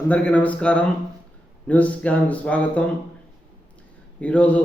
అందరికీ నమస్కారం. న్యూస్ స్కాన్కి స్వాగతం. ఈరోజు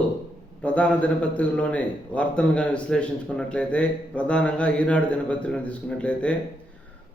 ప్రధాన దినపత్రికలోని వార్తలను కానీ విశ్లేషించుకున్నట్లయితే ప్రధానంగా ఈనాడు దినపత్రికను తీసుకున్నట్లయితే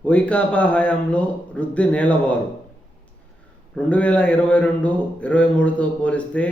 వైకాపా హయాంలో వృద్ధి నేలవారు. రెండు వేల ఇరవై రెండు ఇరవై మూడుతో పోలిస్తే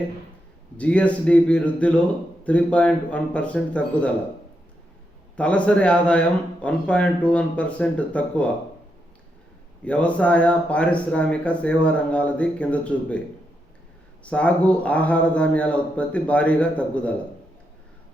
జిఎస్డిపి వృద్ధిలో త్రీ పాయింట్ వన్ పర్సెంట్ తగ్గుదల. తలసరి ఆదాయం one point two one percent తక్కువ. వ్యవసాయ పారిశ్రామిక సేవా రంగాలది కింద చూపే. సాగు ఆహార ధాన్యాల ఉత్పత్తి భారీగా తగ్గుదల.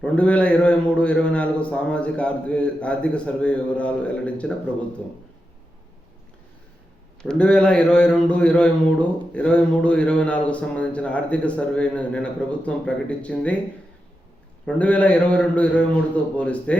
రెండు వేల ఇరవై మూడు ఇరవై నాలుగు సామాజిక ఆర్థిక ఆర్థిక సర్వే వివరాలు వెల్లడించిన ప్రభుత్వం. రెండు వేల ఇరవై రెండు ఇరవై మూడు ఇరవై మూడు ఇరవై నాలుగు సంబంధించిన ఆర్థిక సర్వేను నిన్న ప్రభుత్వం ప్రకటించింది. రెండు వేల ఇరవై రెండు ఇరవై మూడుతో పోలిస్తే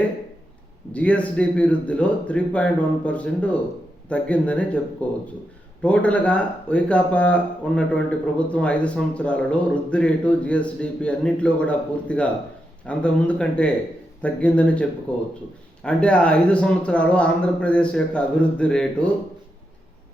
జిఎస్డిపి వృద్ధిలో త్రీ పాయింట్ వన్ పర్సెంట్ తగ్గిందని చెప్పుకోవచ్చు. టోటల్గా వైకాపా ఉన్నటువంటి ప్రభుత్వం ఐదు సంవత్సరాలలో వృద్ధి రేటు జిఎస్డిపి అన్నింటిలో కూడా పూర్తిగా అంతకుముందు కంటే తగ్గిందని చెప్పుకోవచ్చు. అంటే ఆ ఐదు సంవత్సరాలు ఆంధ్రప్రదేశ్ యొక్క అభివృద్ధి రేటు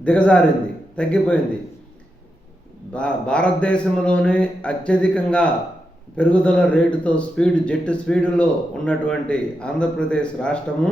దిగజారింది తగ్గిపోయింది. భా భారతదేశంలోనే అత్యధికంగా పెరుగుదల రేటుతో స్పీడ్ జెట్ స్పీడ్లో ఉన్నటువంటి ఆంధ్రప్రదేశ్ రాష్ట్రము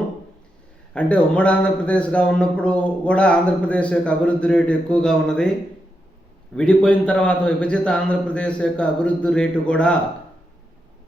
అంటే ఉమ్మడి ఆంధ్రప్రదేశ్గా ఉన్నప్పుడు కూడా ఆంధ్రప్రదేశ్ యొక్క అభివృద్ధి రేటు ఎక్కువగా ఉన్నది. విడిపోయిన తర్వాత విభజిత ఆంధ్రప్రదేశ్ యొక్క అభివృద్ధి రేటు కూడా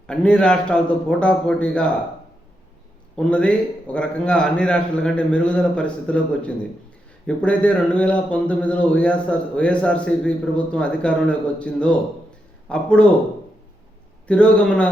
అన్ని రాష్ట్రాలతో పోటాపోటీగా ఉన్నది. ఒక రకంగా అన్ని రాష్ట్రాల కంటే మెరుగుదల పరిస్థితిలోకి వచ్చింది. ఎప్పుడైతే రెండు వేల పంతొమ్మిదిలో వైఎస్ఆర్ వైఎస్ఆర్సీపీ ప్రభుత్వం అధికారంలోకి వచ్చిందో అప్పుడు తిరోగమన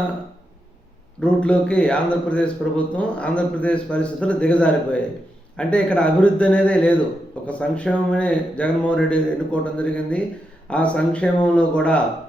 రూట్లోకి ఆంధ్రప్రదేశ్ ప్రభుత్వం ఆంధ్రప్రదేశ్ పరిస్థితులు దిగజారిపోయాయి. అంటే ఇక్కడ అభివృద్ధి అనేదే లేదు. ఒక సంక్షేమమే జగన్మోహన్ రెడ్డి ఎన్నుకోవడం జరిగింది. ఆ సంక్షేమంలో కూడా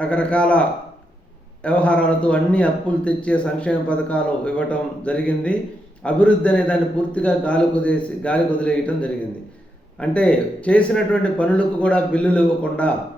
రకరకాల వ్యవహారాలతో అన్ని అప్పులు తెచ్చే సంక్షేమ పథకాలు ఇవ్వటం జరిగింది. అభివృద్ధి అనే దాన్ని పూర్తిగా గాలి కుదేసి గాలి కుదిలేయటం జరిగింది. అంటే చేసినటువంటి పనులకు కూడా బిల్లులు ఇవ్వకుండా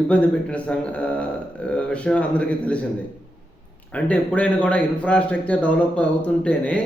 ఇబ్బంది పెట్టిన సం విషయం అందరికీ తెలిసింది. అంటే ఎప్పుడైనా కూడా ఇన్ఫ్రాస్ట్రక్చర్ డెవలప్ అవుతుంటేనే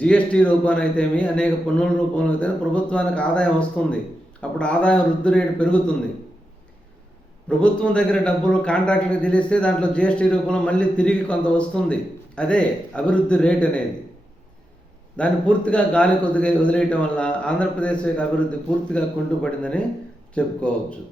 జిఎస్టీ రూపాన అయితేమి అనేక పన్నుల రూపంలో అయితే ప్రభుత్వానికి ఆదాయం వస్తుంది. అప్పుడు ఆదాయం వృద్ధి రేటు పెరుగుతుంది. ప్రభుత్వం దగ్గర డబ్బులు కాంట్రాక్టులకు తెలిస్తే దాంట్లో జిఎస్టీ రూపంలో మళ్ళీ తిరిగి కొంత వస్తుంది. అదే అభివృద్ధి రేట్ అనేది. దాన్ని పూర్తిగా గాలి కొద్దిగా వదిలేయటం వల్ల ఆంధ్రప్రదేశ్ యొక్క అభివృద్ధి పూర్తిగా కుంటుపడిందని చెప్పుకోవచ్చు.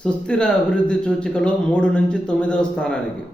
సుస్థిర అభివృద్ధి సూచికలో మూడు నుంచి తొమ్మిదవ స్థానానికి.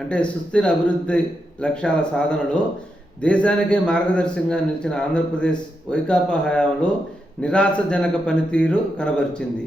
అంటే సుస్థిర అభివృద్ధి లక్ష్యాల సాధనలో దేశానికే మార్గదర్శకంగా నిలిచిన ఆంధ్రప్రదేశ్ వైకాపా హయాంలో నిరాశజనక పనితీరు కనబరిచింది.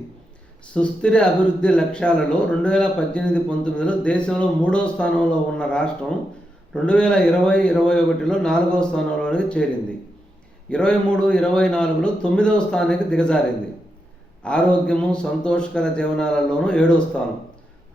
సుస్థిర అభివృద్ధి లక్ష్యాలలో రెండు వేల పద్దెనిమిది పంతొమ్మిదిలో దేశంలో మూడో స్థానంలో ఉన్న రాష్ట్రం రెండు వేల ఇరవై ఇరవై ఒకటిలో నాలుగవ స్థానంలోనికి చేరింది. ఇరవై మూడు ఇరవై నాలుగులో తొమ్మిదవ స్థానానికి దిగజారింది. ఆరోగ్యము సంతోషకర జీవనాలలోనూ ఏడవ స్థానం.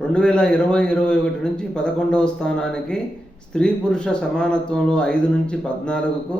రెండు వేల ఇరవై ఇరవై ఒకటి నుంచి పదకొండవ స్థానానికి స్త్రీ పురుష సమానత్వంలో ఐదు నుంచి పద్నాలుగుకు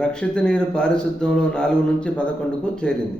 రక్షిత నీరు పారిశుద్ధ్యంలో నాలుగు నుంచి పదకొండుకు చేరింది.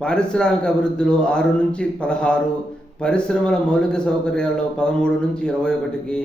పారిశ్రామిక అభివృద్ధిలో ఆరు నుంచి పదహారు పరిశ్రమల మౌలిక సౌకర్యాల్లో పదమూడు నుంచి ఇరవై ఒకటికి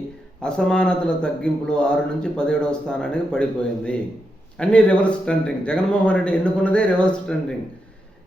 అసమానతల తగ్గింపులో ఆరు నుంచి పదిహేడవ స్థానానికి పడిపోయింది. అన్నీ రివర్స్ టెండరింగ్ జగన్మోహన్ రెడ్డి ఎన్నుకున్నదే రివర్స్ టెండరింగ్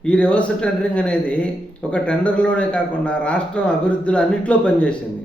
ఈ రివర్స్ టెండరింగ్ అనేది ఒక టెండర్లోనే కాకుండా రాష్ట్రం అభివృద్ధిలో అన్నింటిలో పనిచేసింది.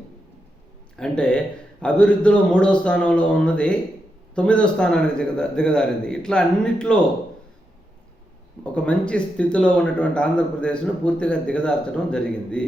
అంటే అభివృద్ధిలో మూడో స్థానంలో ఉన్నది తొమ్మిదో స్థానానికి దిగదా దిగదారింది ఇట్లా అన్నిట్లో ఒక మంచి స్థితిలో ఉన్నటువంటి ఆంధ్రప్రదేశ్ను పూర్తిగా దిగదార్చడం జరిగింది.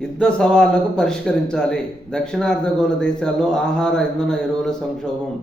యుద్ధ సవాళ్ళకు పరిష్కరించాలి. దక్షిణార్ధగోళ దేశాల్లో ఆహార ఇంధన ఎరువుల సంక్షోభం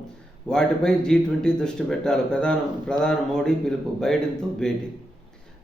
వాటిపై జీ ట్వంటీ దృష్టి పెట్టాలి. ప్రధాన ప్రధాన మోడీ పిలుపు బైడెన్తో భేటీ.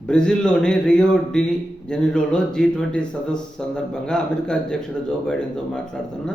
బ్రెజిల్లోని రియో డి జెనిరోలో జీ ట్వంటీ సదస్సు సందర్భంగా అమెరికా అధ్యక్షుడు జో బైడెన్తో మాట్లాడుతున్న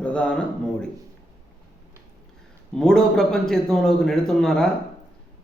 ప్రధాన మోడీ. మూడో ప్రపంచ యుద్ధంలోకి నెడుతున్నారా?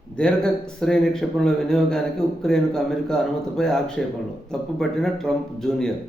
దీర్ఘ శ్రేణి క్షిపణుల వినియోగానికి ఉక్రెయిన్కు అమెరికా అనుమతిపై ఆక్షేపణలు. తప్పుపట్టిన ట్రంప్ జూనియర్.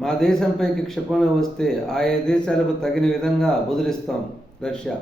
మా దేశంపైకి క్షిపణులు వస్తే ఆయా దేశాలకు తగిన విధంగా బదులిస్తాం. రష్యా.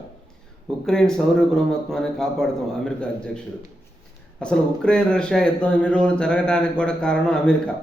ఉక్రెయిన్ సౌర బ్రహ్మత్వాన్ని కాపాడుతాం అమెరికా అధ్యక్షుడు. అసలు ఉక్రెయిన్ రష్యా యుద్ధం ఎన్ని రోజులు జరగడానికి కూడా కారణం అమెరికా.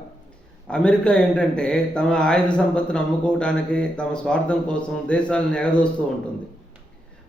అమెరికా ఏంటంటే తమ ఆయుధ సంపత్తిని అమ్ముకోవటానికి తమ స్వార్థం కోసం దేశాలను ఎగదోస్తూ ఉంటుంది.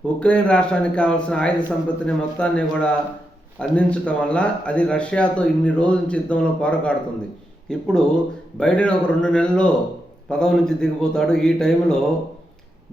ఉక్రెయిన్ రాష్ట్రానికి కావాల్సిన ఆయుధ సంపత్తిని మొత్తాన్ని కూడా అందించటం వల్ల అది రష్యాతో ఇన్ని రోజుల నుంచి యుద్ధంలో పోరాడుతుంది ఇప్పుడు బైడెన్ ఒక రెండు నెలల్లో పదవి నుంచి దిగిపోతాడు. ఈ టైంలో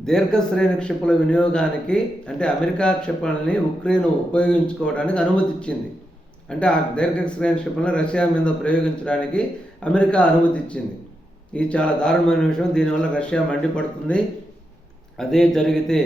దీర్ఘశ్రేణి క్షిపణుల వినియోగానికి అంటే అమెరికా క్షిపణుల్ని ఉక్రెయిన్ ఉపయోగించుకోవడానికి అనుమతి ఇచ్చింది అంటే ఆ దీర్ఘశ్రేణి క్షిపణులు రష్యా మీద ప్రయోగించడానికి అమెరికా అనుమతి ఇచ్చింది ఇది చాలా దారుణమైన విషయం. దీనివల్ల రష్యా మండిపడుతుంది. అదే జరిగితే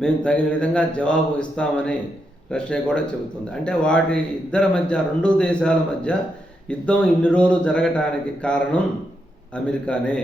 మేము తగిన విధంగా జవాబు ఇస్తామని రష్యా కూడా చెబుతుంది. అంటే వాటి ఇద్దరి మధ్య రెండు దేశాల మధ్య యుద్ధం ఇన్ని రోజులు జరగటానికి కారణం అమెరికానే.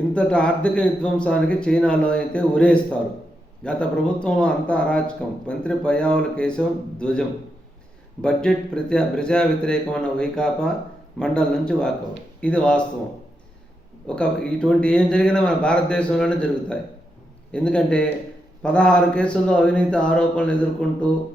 ఇంతటి ఆర్థిక విధ్వంసానికి చైనాలో అయితే ఉరేస్తారు. గత ప్రభుత్వంలో అంతా అరాచకం. మంత్రి పయ్యావుల కేశవం ధ్వజం. బడ్జెట్ ప్రజా ప్రజా వ్యతిరేకమైన వైకాపా మండలం నుంచి వాకౌట్ ఇది వాస్తవం. ఒక ఇటువంటి ఏం జరిగినా మన భారతదేశంలోనే జరుగుతాయి. ఎందుకంటే పదహారు కేసుల్లో అవినీతి ఆరోపణలు ఎదుర్కొంటూ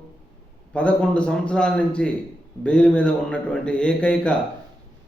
పదకొండు సంవత్సరాల నుంచి బెయిల్ మీద ఉన్నటువంటి ఏకైక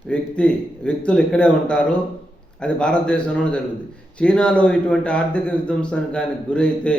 వ్యక్తి వ్యక్తులు ఇక్కడే ఉంటారు. అది భారతదేశంలోనే జరుగుతుంది చీనాలో ఇటువంటి ఆర్థిక విధ్వంసానికి గురైతే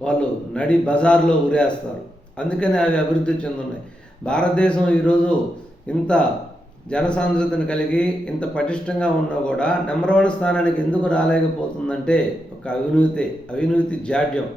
వాళ్ళు నడి బజార్లో ఉరేస్తారు. అందుకనే అవి అభివృద్ధి చెందున్నాయి. భారతదేశం ఈరోజు ఇంత జనసాంద్రతను కలిగి ఇంత పటిష్టంగా ఉన్నా కూడా నెంబర్ వన్ స్థానానికి ఎందుకు రాలేకపోతుందంటే ఒక అవినీతి అవినీతి జాడ్యం.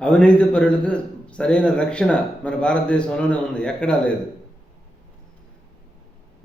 అవినీతి పరులకు సరైన రక్షణ మన భారతదేశంలోనే ఉంది. ఎక్కడా లేదు.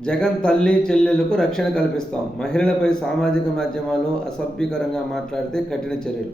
జగన్ తల్లి చెల్లెలకు రక్షణ కల్పిస్తాం. మహిళలపై సామాజిక మాధ్యమాలు అసభ్యకరంగా మాట్లాడితే కఠిన చర్యలు.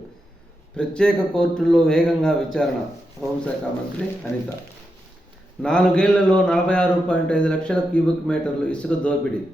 ప్రత్యేక కోర్టుల్లో వేగంగా విచారణ. హోంశాఖ మంత్రి అనిత. నాలుగేళ్ళలో నలభై ఆరు పాయింట్ ఐదు లక్షల క్యూబిక్ మీటర్లు ఇసుక దోపిడీ.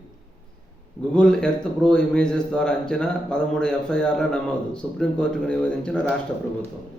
గూగుల్ ఎర్త్ ప్రో ఇమేజెస్ ద్వారా అంచనా పదమూడు ఎఫ్ఐఆర్ల నమోదు. సుప్రీంకోర్టుకు నివేదించిన రాష్ట్ర ప్రభుత్వం.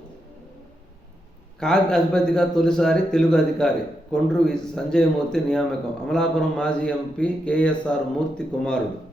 కాగ్ అధిపతిగా తొలిసారి తెలుగు అధికారి కొండ్రు వి. సంజయమూర్తి నియామకం. అమలాపురం మాజీ ఎంపీ కేఎస్ఆర్ మూర్తి కుమారుడు.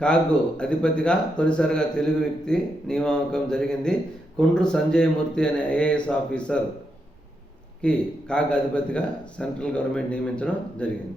కాగ్ అధిపతిగా తొలిసారిగా తెలుగు వ్యక్తి నియామకం జరిగింది. కొండ్రు సంజయమూర్తి అనే ఐఏఎస్ ఆఫీసర్కి కాగ్ అధిపతిగా సెంట్రల్ గవర్నమెంట్ నియమించడం జరిగింది.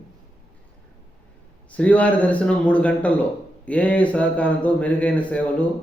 శ్రీవారి దర్శనం మూడు గంటల్లో. ఏఐ సహకారంతో మెరుగైన సేవలు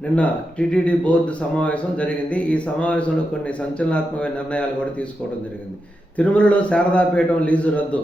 నిన్న టీటీడీ బోర్డు సమావేశం జరిగింది. ఈ సమావేశంలో కొన్ని సంచలనాత్మక నిర్ణయాలు కూడా తీసుకోవడం జరిగింది. తిరుమలలో శారదాపీఠం లీజు రద్దు.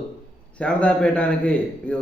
శారదాపీఠానికి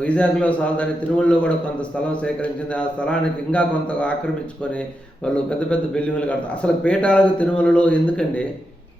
వైజాగ్లో సాల్దని తిరుమలలో కూడా కొంత స్థలం సేకరించింది. ఆ స్థలానికి ఇంకా కొంత ఆక్రమించుకొని వాళ్ళు పెద్ద పెద్ద బిల్డింగ్లు కడతారు. అసలు పీఠాలకు తిరుమలలో ఎందుకండి?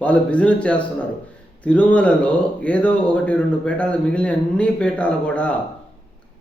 వాళ్ళు బిజినెస్ చేస్తున్నారు. తిరుమలలో ఏదో ఒకటి రెండు పీఠాలు మిగిలిన అన్ని పీఠాలు కూడా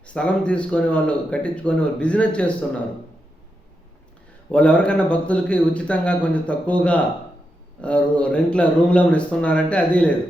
స్థలం తీసుకొని వాళ్ళు కట్టించుకొని వాళ్ళు బిజినెస్ చేస్తున్నారు. వాళ్ళు ఎవరికైనా భక్తులకి ఉచితంగా కొంచెం తక్కువగా రెంట్ల రూమ్లను ఇస్తున్నారంటే అది లేదు.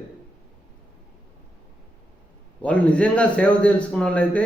వాళ్ళు నిజంగా సేవ తెలుసుకున్న వాళ్ళైతే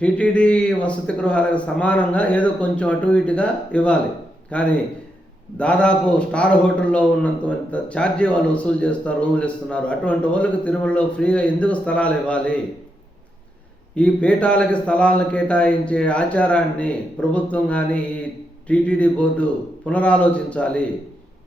టీటీడీ వసతి గృహాలకు సమానంగా ఏదో కొంచెం అటు ఇటుగా ఇవ్వాలి. కానీ దాదాపు స్టార్ హోటల్లో ఉన్నంత ఛార్జీ వాళ్ళు వసూలు చేస్తారు రూములు ఇస్తున్నారు. అటువంటి వాళ్ళకి తిరుమలలో ఫ్రీగా ఎందుకు స్థలాలు ఇవ్వాలి? ఈ పీఠాలకి స్థలాలను కేటాయించే ఆచారాన్ని ప్రభుత్వం కానీ ఈ టీటీడీ బోర్డు పునరాలోచించాలి.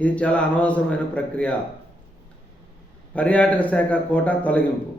ఇది చాలా అనవసరమైన ప్రక్రియ. పర్యాటక శాఖ కోట తొలగింపు.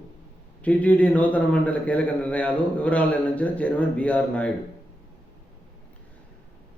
టీటీడీ నూతన మండలి కీలక నిర్ణయాలు వివరాలు వెల్లించిన చైర్మన్ బీఆర్ నాయుడు.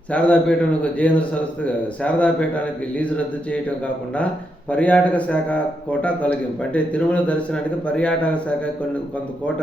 శారదాపేటకు జయేంద్ర సరస్ శారదాపీఠానికి లీజు రద్దు చేయటం కాకుండా పర్యాటక శాఖ కోట తొలగింపు. అంటే తిరుమల దర్శనానికి పర్యాటక శాఖ కొన్ని కొంత కోట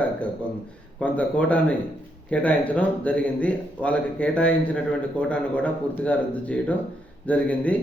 కొంత కోటాని కేటాయించడం జరిగింది. వాళ్ళకి కేటాయించినటువంటి కోటాను కూడా పూర్తిగా రద్దు చేయడం జరిగింది.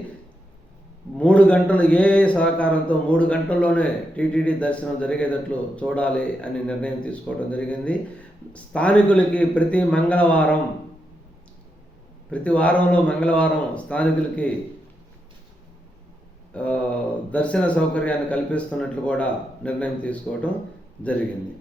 మూడు గంటలు ఏ సహకారంతో మూడు గంటల్లోనే టీటీడీ దర్శనం జరిగేటట్లు చూడాలి అని నిర్ణయం తీసుకోవడం జరిగింది. స్థానికులకి ప్రతి మంగళవారం ప్రతి వారంలో మంగళవారం స్థానికులకి దర్శన సౌకర్యాన్ని కల్పిస్తున్నట్లు కూడా నిర్ణయం తీసుకోవడం జరిగింది.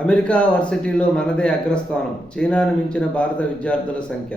అమెరికా వర్సిటీలో మనదే అగ్రస్థానం. చైనాను మించిన భారత విద్యార్థుల సంఖ్య.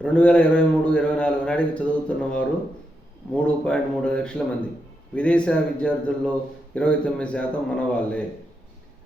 రెండు వేల ఇరవై మూడు ఇరవై నాలుగు నాటికి చదువుతున్న వారు మూడు పాయింట్ మూడు లక్షల మంది. విదేశీ విద్యార్థుల్లో ఇరవై తొమ్మిది శాతం మన వాళ్ళే.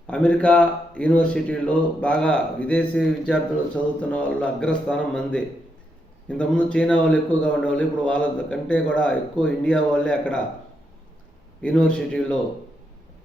అమెరికా యూనివర్సిటీలో బాగా విదేశీ విద్యార్థులు చదువుతున్న వాళ్ళు అగ్రస్థానం మంది. ఇంతకుముందు చైనా వాళ్ళు ఎక్కువగా ఉండేవాళ్ళు ఇప్పుడు వాళ్ళ కంటే కూడా ఎక్కువ ఇండియా వాళ్ళే అక్కడ యూనివర్సిటీల్లో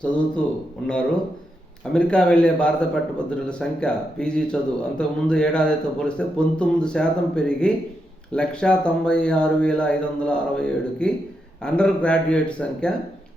చదువుతూ ఉన్నారు. అమెరికా వెళ్ళే భారత పట్టభద్రుల సంఖ్య పీజీ చదువు అంతకుముందు ఏడాదితో పోలిస్తే పంతొమ్మిది శాతం పెరిగి లక్షా తొంభై ఆరు వేల ఐదు వందల అరవై ఏడుకి అండర్ గ్రాడ్యుయేట్ సంఖ్య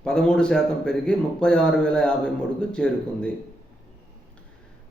పదమూడు శాతం పెరిగి ముప్పై ఆరు వేల యాభై మూడుకు చేరుకుంది.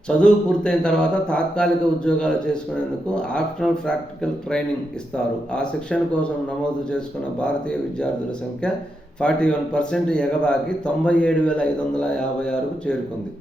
చదువు పూర్తయిన తర్వాత తాత్కాలిక ఉద్యోగాలు చేసుకునేందుకు ఆప్షనల్ ప్రాక్టికల్ ట్రైనింగ్ ఇస్తారు. ఆ శిక్షణ కోసం నమోదు చేసుకున్న భారతీయ విద్యార్థుల సంఖ్య ఫార్టీ వన్ పర్సెంట్ ఎగబాకి తొంభై ఏడు వేల ఐదు వందల యాభై ఆరుకు చేరుకుంది.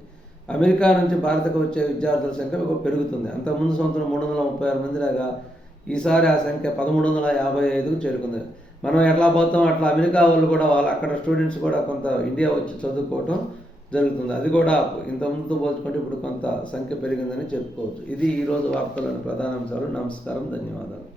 అమెరికా నుంచి భారత్కు వచ్చే విద్యార్థుల సంఖ్య ఒక పెరుగుతుంది. అంతకుముందు సంవత్సరం మూడు వందల ముప్పై ఆరు మంది రాగా ఈసారి ఆ సంఖ్య పదమూడు వందల యాభై ఐదుకు చేరుకుంది. మనం ఎట్లా పోతాం? అట్లా అమెరికా వాళ్ళు కూడా వాళ్ళు అక్కడ స్టూడెంట్స్ కూడా కొంత ఇండియా వచ్చి చదువుకోవటం జరుగుతుంది. అది కూడా ఇంతకుముందు పోల్చుకుంటే ఇప్పుడు కొంత సంఖ్య పెరిగిందని చెప్పుకోవచ్చు. ఇది ఈరోజు వార్తలోని ప్రధాన అంశాలు నమస్కారం. ధన్యవాదాలు.